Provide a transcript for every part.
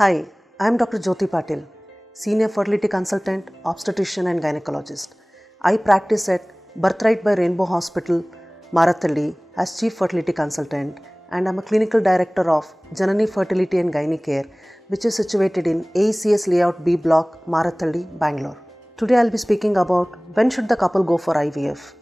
Hi, I am Dr. Jyothi Patil, Senior Fertility Consultant, Obstetrician and Gynecologist. I practice at Birthright by Rainbow Hospital, Marathalli as Chief Fertility Consultant and I am a Clinical Director of Janani Fertility and Gyne Care which is situated in AECS Layout B Block, Marathalli, Bangalore. Today I will be speaking about when should the couple go for IVF.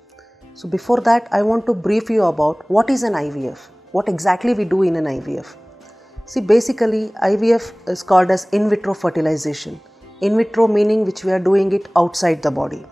So before that I want to brief you about what is an IVF, what exactly we do in an IVF. See, basically, IVF is called as in vitro fertilization. In vitro meaning which we are doing it outside the body,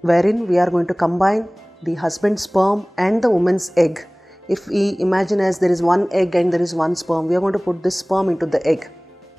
wherein we are going to combine the husband's sperm and the woman's egg. If we imagine as there is one egg and there is one sperm, we are going to put this sperm into the egg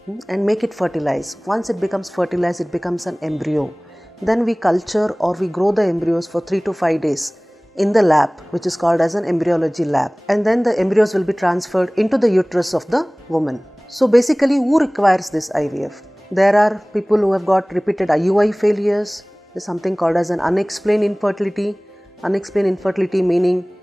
hmm, and make it fertilize. Once it becomes fertilized, it becomes an embryo. Then we culture or we grow the embryos for 3 to 5 days in the lab which is called as an embryology lab and then the embryos will be transferred into the uterus of the woman. So basically who requires this IVF? There are people who have got repeated IUI failures, there's something called as an unexplained infertility. Unexplained infertility meaning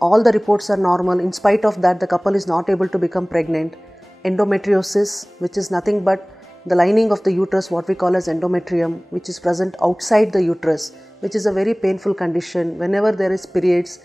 all the reports are normal, in spite of that the couple is not able to become pregnant. Endometriosis which is nothing but the lining of the uterus what we call as endometrium which is present outside the uterus which is a very painful condition. Whenever there is periods,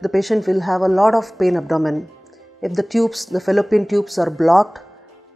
the patient will have a lot of pain abdomen. If the tubes, the fallopian tubes are blocked,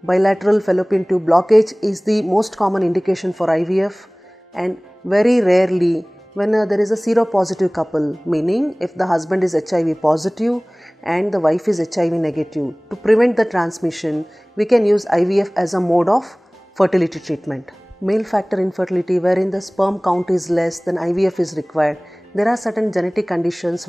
bilateral fallopian tube blockage is the most common indication for IVF and very rarely when uh, there is a seropositive couple, meaning if the husband is HIV positive and the wife is HIV negative, to prevent the transmission, we can use IVF as a mode of fertility treatment male factor infertility wherein the sperm count is less than IVF is required. There are certain genetic conditions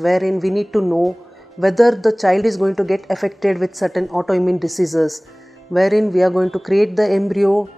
wherein we need to know whether the child is going to get affected with certain autoimmune diseases wherein we are going to create the embryo,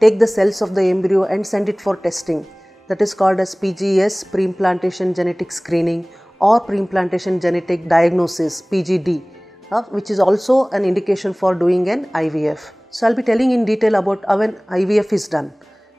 take the cells of the embryo and send it for testing. That is called as PGS, pre-implantation genetic screening or pre-implantation genetic diagnosis, PGD, uh, which is also an indication for doing an IVF. So I'll be telling in detail about how an IVF is done.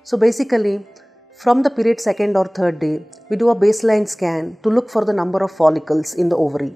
So basically, from the period second or third day, we do a baseline scan to look for the number of follicles in the ovary.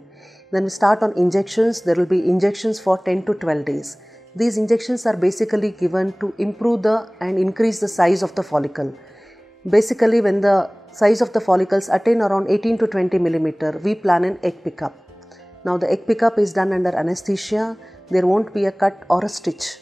Then we start on injections. There will be injections for 10 to 12 days. These injections are basically given to improve the and increase the size of the follicle. Basically, when the size of the follicles attain around 18 to 20 millimeter, we plan an egg pickup. Now the egg pickup is done under anesthesia. There won't be a cut or a stitch.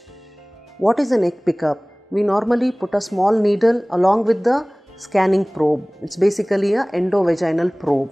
What is an egg pickup? we normally put a small needle along with the scanning probe. It's basically a endovaginal probe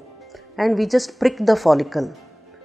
and we just prick the follicle.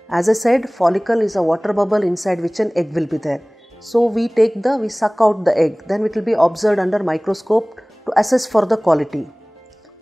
As I said, follicle is a water bubble inside which an egg will be there. So we take the, we suck out the egg, then it will be observed under microscope to assess for the quality.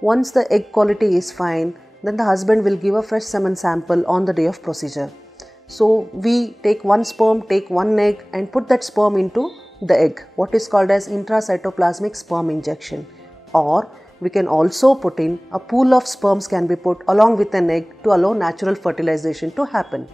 Once the egg quality is fine, then the husband will give a fresh semen sample on the day of procedure. So we take one sperm, take one egg and put that sperm into the egg, what is called as intracytoplasmic sperm injection. Or we can also put in a pool of sperms can be put along with an egg to allow natural fertilization to happen.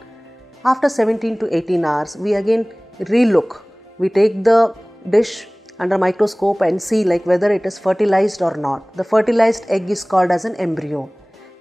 After 17 to 18 hours, we again relook. We take the dish under microscope and see like whether it is fertilized or not. The fertilized egg is called as an embryo.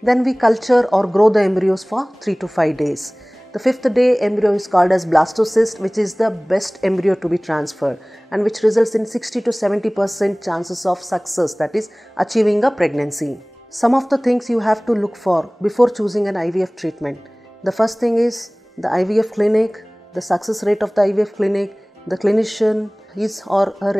Then we culture or grow the embryos for 3 to 5 days. The fifth day embryo is called as blastocyst which is the best embryo to be transferred and which results in 60 to 70% chances of success that is achieving a pregnancy. Some of the things you have to look for before choosing an IVF treatment. The first thing is the IVF clinic, the success rate of the IVF clinic, the clinician, his or her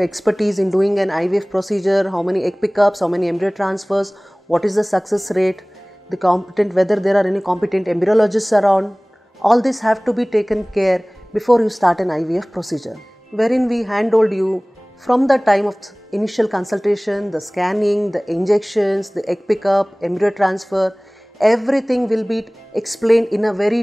expertise in doing an IVF procedure, how many egg pickups, how many embryo transfers, what is the success rate, the competent whether there are any competent embryologists around, all these have to be taken care before you start an IVF procedure, wherein we handhold you from the time of initial consultation, the scanning, the injections, the egg pickup, embryo transfer, everything will be explained in a very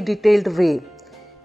detailed way.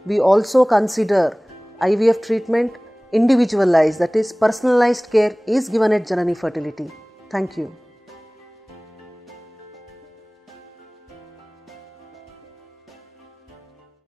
We also consider IVF treatment individualized, that is, personalized care is given at Janani Fertility. Thank you.